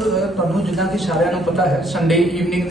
ਤੁਹਾਨੂੰ ਜਿੱਦਾਂ ਕਿ ਸਾਰਿਆਂ ਨੂੰ ਪਤਾ ਹੈ ਸੰਡੇ ਈਵਨਿੰਗ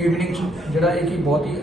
ਈਵਨਿੰਗ ਜਿਹੜਾ ਇਹ ਕਿ ਬਹੁਤ ਹੀ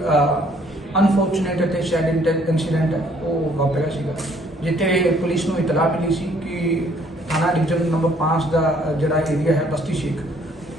ਅਨਫੋਰਚੂਨੇਟ ਅਤੇ ਸੈਡ ਇਨਸੀਡੈਂਟ ਹੈ ਉਹ ਵਾਪਰਿਆ ਸੀਗਾ। ਜਿੱਥੇ ਪੁਲਿਸ ਨੂੰ ਇਤਲਾਹ ਮਿਲੀ ਸੀ ਕਿ ਥਾਣਾ ਡਿਵੀਜ਼ਨ ਨੰਬਰ 5 ਦਾ ਜਿਹੜਾ ਏਰੀਆ ਹੈ ਬਸਤੀ ਸ਼ੇਖ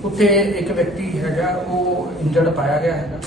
ਉੱਥੇ ਇੱਕ ਵਿਅਕਤੀ ਹੈਗਾ ਉਹ ਇੰਜਰਡ ਪਾਇਆ ਗਿਆ ਹੈਗਾ।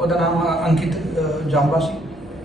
ਉਹਦਾ ਨਾਮ ਅੰਕਿਤ ਅ, ਜਾਂਬਾ ਸੀ।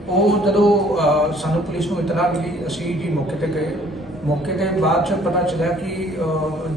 ਉਹ ਜਦੋਂ ਸਾਨੂੰ ਪੁਲਿਸ ਨੂੰ ਇਤਲਾਹ ਮਿਲੀ ਅਸੀਂ ਜੀ ਮੌਕੇ ਤੇ ਗਏ। ਮੌਕੇ ਤੇ ਬਾਅਦ ਚ ਪਤਾ ਚੱਲਿਆ ਕਿ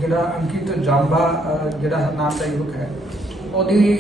ਜਿਹੜਾ ਅੰਕਿਤ ਜਾਂਬਾ ਜਿਹੜਾ ਨਾਮ ਦਾ ਯੁਵਕ ਹੈ ਉਹਦੀ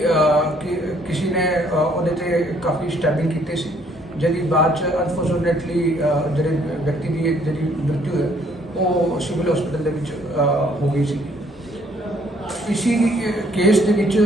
ਕਿ- ਕਿਸੇ ਨੇ ਉਹਦੇ ਤੇ ਕਾਫੀ ਸਟੈਬਿੰਗ ਕੀਤੀ ਸੀ ਜਿਹਦੀ ਬਾਅਦ ਚ ਅਨਫੋਰਚੂਨੇਟਲੀ ਜਿਹੜੇ ਵਿਅਕਤੀ ਦੀ ਜਿਹੜੀ ਮ੍ਰਿਤੂ ਹੈ ਉਹ ਸਿਵਲ ਹਸਪੀਟਲ ਦੇ ਵਿੱਚ ਹੋ ਗਈ ਸੀ। ਇਸੀ ਕੇਸ ਦੇ ਵਿੱਚ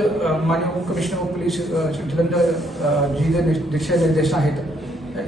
ਮਾਨਯੋਗ ਕਮਿਸ਼ਨਰ ਆਫ ਪੁਲਿਸ ਜਲੰਧਰ ਜੀ ਦੇ ਦਿਸ਼ਾ ਨਿਰਦੇਸ਼ਾਂ ਹੇਠ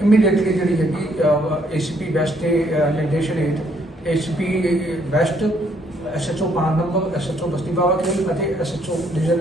ਇਮੀਡੀਏਟਲੀ ਜਿਹੜੀ ਹੈਗੀ ਏਸੀਪੀ ਵੈਸਟ ਦੇ ਅ, ਨਿਰਦੇਸ਼ਨ ਹੇਠ ਏਸੀਪੀ ਵੈਸਟ ਐਸਐਚਓ ਪਾਨੰਬ ਐਸਐਚਓ ਬਸਤੀ ਬਾਵਾ ਕੇ ਅਤੇ SHO division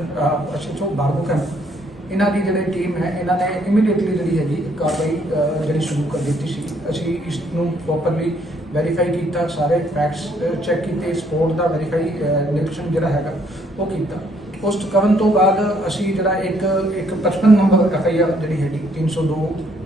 SHO Bhargo camp ਇਹਨਾਂ ਦੀ ਜਿਹੜੀ ਟੀਮ ਹੈ, ਇਹਨਾਂ ਨੇ ਇਮੀਡੀਏਟਲੀ ਜਿਹੜੀ ਹੈਗੀ ਕਾਰਵਾਈ ਜਿਹੜੀ ਸ਼ੁਰੂ ਕਰ ਦਿੱਤੀ ਸੀ। ਅਸੀਂ ਇਸ ਨੂੰ ਪ੍ਰੋਪਰਲੀ ਵੈਰੀਫਾਈ ਕੀਤਾ, ਸਾਰੇ ਫੈਕਟਸ ਚੈੱਕ ਕੀਤੇ ਸਪੋਰਟ ਦਾ ਵੈਰੀਫਾਈ ਨਿਰੀਖਣ ਜਿਹੜਾ ਹੈਗਾ, ਉਹ ਕੀਤਾ। ਉਸ ਕਰਨ ਤੋਂ ਬਾਅਦ ਅਸੀਂ ਜਿਹੜਾ ਇੱਕ ਇੱਕ 55 ਨੰਬਰ ਐਫਆਈਆਰ ਜਿਹੜੀ ਹੈਗੀ 302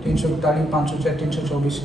341 506 324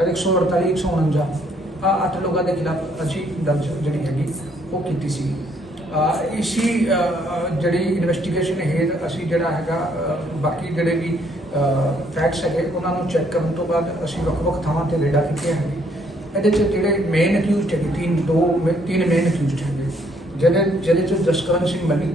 148 149 ਆ ਅੱਠ ਲੋਕਾਂ ਦੇ ਖਿਲਾਫ ਅਸੀਂ ਦਰਜ ਜਿਹੜੀ ਹੈਗੀ ਉਹ ਕੀਤੀ ਸੀ। ਅਹ ਇਸੀ ਜਿਹੜੀ ਇਨਵੈਸਟੀਗੇਸ਼ਨ ਹੈ ਅਸੀਂ ਜਿਹੜਾ ਹੈਗਾ ਬਾਕੀ ਜਿਹੜੇ ਵੀ ਫੈਕਟਸ ਹੈਗੇ ਉਹਨਾਂ ਨੂੰ ਚੈੱਕ ਕਰਨ ਤੋਂ ਬਾਅਦ ਅਸੀਂ ਵੱਖ-ਵੱਖ ਥਾਵਾਂ ਤੇ ਰੇਡਾ ਕੀਤੇ ਹੈਗੇ ਇਹਦੇ ਚ ਜਿਹੜੇ ਮੇਨ ਅਕਿਊਜ਼ਡ ਹੈਗੇ ਤਿੰਨ ਦੋ ਮੇ- ਤਿੰਨ ਮੇਨ ਅਕਿਊਜ਼ਡ ਹੈਗੇ। ਜਿਹਦੇ ਜਿਹਦੇ ਚ ਜਸਕਰਨ ਸਿੰਘ ਮਲੀ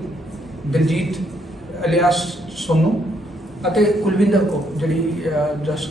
ਦਿਲਜੀਤ ਅਲਿਆਸ ਸੋਨੂ ਅਤੇ ਕੁਲਵਿੰਦਰ ਕੋ ਜਿਹੜੀ ਅਹ, ਜਸ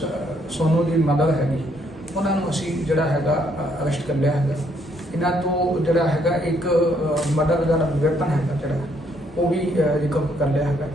ਸੋਨੂ ਦੀ ਮਦਰ ਹੈਗੀ। ਉਹਨਾਂ ਨੂੰ ਅਸੀਂ ਜਿਹੜਾ ਹੈਗਾ ਅਰੈਸਟ ਕਰ ਲਿਆ ਹੈਗਾ। ਇਹਨਾਂ ਤੋਂ ਜਿਹੜਾ ਹੈਗਾ ਇੱਕ ਮਰਡਰ ਦਾ ਵੈਪਨ ਹੈਗਾ ਜਿਹੜਾ ਉਹ ਵੀ ਰਿਕਵਰ ਕਰ ਲਿਆ ਹੈਗਾ।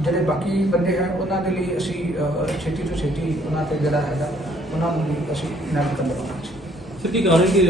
ਜਿਹੜੇ ਬਾਕੀ ਬੰਦੇ ਹੈ ਉਹਨਾਂ ਦੇ ਲਈ ਅਸੀਂ ਛੇਤੀ ਤੋਂ ਛੇਤੀ ਉਹਨਾਂ ਤੇ ਜਿਹੜਾ ਹੈਗਾ ਉਹਨਾਂ ਨੂੰ ਵੀ ਅਸੀਂ ਨੈਪ ਕਰ ਲਵਾਂਗੇ। ਸਰ ਕੀ ਕਾਰਨ ਕੀ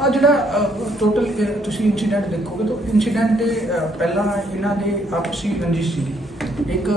ਆ ਜਿਹੜਾ ਟੋਟਲ ਤੁਸੀਂ ਇਨਸੀਡੈਂਟ ਦੇਖੋਗੇ ਤਾਂ ਇਨਸੀਡੈਂਟ ਦੇ ਪਹਿਲਾਂ ਇਹਨਾਂ ਦੇ ਆਪਸੀ ਰੰਜਿਸ਼ ਸੀਗੀ। ਇੱਕ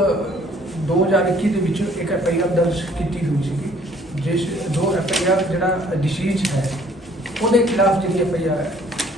2021 ਦੇ ਵਿੱਚ ਇੱਕ ਐਫ ਆਈ ਆਰ ਦਰਜ ਕੀਤੀ ਹੋਈ ਸੀਗੀ। ਜੋ ਐਫ ਆਈ ਆਰ ਜਿਹੜਾ ਡਿਸੀਜ਼ ਹੈ ਉਹਦੇ ਖਿਲਾਫ ਜਿਹੜੀ ਐਫ ਆਈ ਆਰ ਹੈ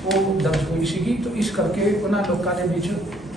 ਉਹ ਦਰਜ ਹੋਈ ਸੀਗੀ। ਤਾਂ ਇਸ ਕਰਕੇ ਉਹਨਾਂ ਲੋਕਾਂ ਦੇ ਵਿੱਚ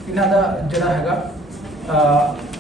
ਇਹਨਾਂ ਦਾ ਜਿਹੜਾ ਹੈਗਾ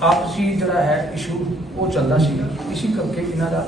ਆਪਸੀ ਜਿਹੜਾ ਹੈ ਇਸ਼ੂ ਉਹ ਚੱਲਦਾ ਸੀ ਇਸੇ ਕਰਕੇ ਇਹਨਾਂ ਦਾ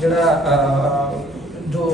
ਜਿਹੜਾ ਜੋ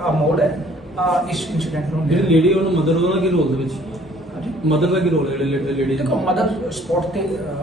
ਆ ਮੋਡ ਹੈ ਆ ਇਸ ਇਨਸੀਡੈਂਟ ਨੂੰ ਜਿਹੜੀ ਲੇਡੀ ਉਹਨੂੰ ਮਦਰ ਉਹਦਾ ਕੀ ਰੋਲ ਦੇ ਵਿੱਚ? ਮਦਰ ਦਾ ਕੀ ਰੋਲ ਹੈ ਜਿਹੜੇ ਲੇਡੀ ਦੇਖੋ ਮਦਰ ਸਪੋਰਟ ਤੇ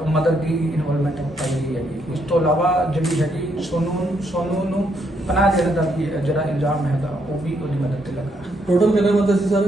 ਮਦਰ ਦੀ ਇਨਵੋਲਵਮੈਂਟ ਪਾਈ ਗਈ ਹੈ ਇਸ ਤੋਂ ਇਲਾਵਾ ਜਿਹੜੀ ਹੈਗੀ ਸੋਨੂ ਸੋਨੂ ਨੂੰ ਪਨਾਹ ਦੇਣ ਦਾ ਵੀ ਜਿਹੜਾ ਇਲਜ਼ਾਮ ਹੈਗਾ ਉਹ ਵੀ ਉਹਦੀ ਮਦਦ ਤੇ ਲੱਗਾ। ਟੋਟਲ ਕਿੰਨੇ ਬੰਦੇ ਸੀ ਸਰ?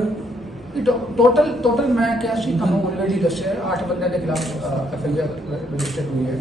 ਟੋਟਲ ਟੋਟਲ ਮੈਂ ਕਿਹਾ ਸੀ ਤੁਹਾਨੂੰ ਆਲਰੇਡੀ ਦੱਸਿਆ ਅੱਠ ਬੰਦਿਆਂ ਦੇ ਖਿਲਾਫ ਐਫ ਆਈ ਆਰ ਰਜਿਸਟਰ ਹੋਈ ਹੈ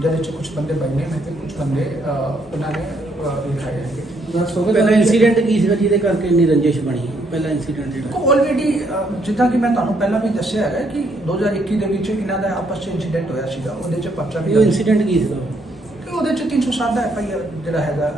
ਜਿਹਦੇ ਚ ਕੁਝ ਬੰਦੇ ਬੈਠੇ ਨੇ ਤੇ ਕੁਝ ਬੰਦੇ ਉਹਨਾਂ ਨੇ ਲਿਖਾਏ ਹੈਗੇ ਪਹਿਲਾ ਇਨਸੀਡੈਂਟ ਕੀ ਸੀਗਾ ਜਿਹਦੇ ਕਰਕੇ ਇੰਨੀ ਰੰਜਿਸ਼ ਬਣੀ ਪਹਿਲਾ ਇਨਸੀਡੈਂਟ ਜਿਹੜਾ ਆਲਰੇਡੀ ਜਿੱਦਾਂ ਕਿ ਮੈਂ ਤੁਹਾਨੂੰ ਪਹਿਲਾਂ ਵੀ ਦੱਸਿਆ ਹੈਗਾ ਕਿ 2021 ਦੇ ਵਿੱਚ ਇਹਨਾਂ ਦਾ ਆਪਸ ਚ ਇਨਸੀਡੈਂਟ ਹੋਇਆ ਸੀਗਾ ਉਹਦੇ ਚ ਪਰਚਾ ਵੀ ਇਹ ਇਨਸੀਡੈਂਟ ਕੀ ਸੀਗਾ ਕਿ ਉਹਦੇ ਚ 307 ਦਾ ਐਫ ਆਈ ਆਰ ਜਿਹੜਾ ਹੈਗਾ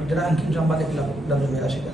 ਜਿਹੜਾ ਅੰਕਿਤ ਜੰਬਾ ਦੇ ਖਿਲਾਫ ਦਰਜ ਹੋਇਆ ਸੀਗਾ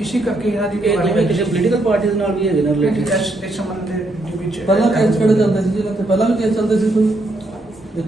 ਇਸੀ ਕਰਕੇ ਇਹਨਾਂ ਦੀ ਇਹ ਦੋਵੇਂ ਕਿਸੇ ਪੋਲੀਟੀਕਲ ਪਾਰਟੀ ਦੇ ਨਾਲ ਵੀ ਹੈਗੇ ਨੇ ਰਿਲੇਟਡ ਇਸ ਸੰਬੰਧ ਦੇ ਵਿੱਚ ਪਹਿਲਾਂ ਕੇਸ ਕਿਹੜੇ ਚੱਲਦੇ ਸੀ ਜਿਹਨਾਂ ਤੇ ਪਹਿਲਾਂ ਵੀ ਕੇਸ ਚੱਲਦੇ ਸੀ ਕੋਈ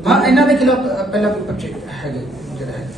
ਹਾਂ ਇਹਨਾਂ ਦੇ ਖਿਲਾਫ ਪਹਿਲਾਂ ਕੋਈ ਪਰਚੇ ਹੈਗੇ ਜਿਹੜਾ ਹੈ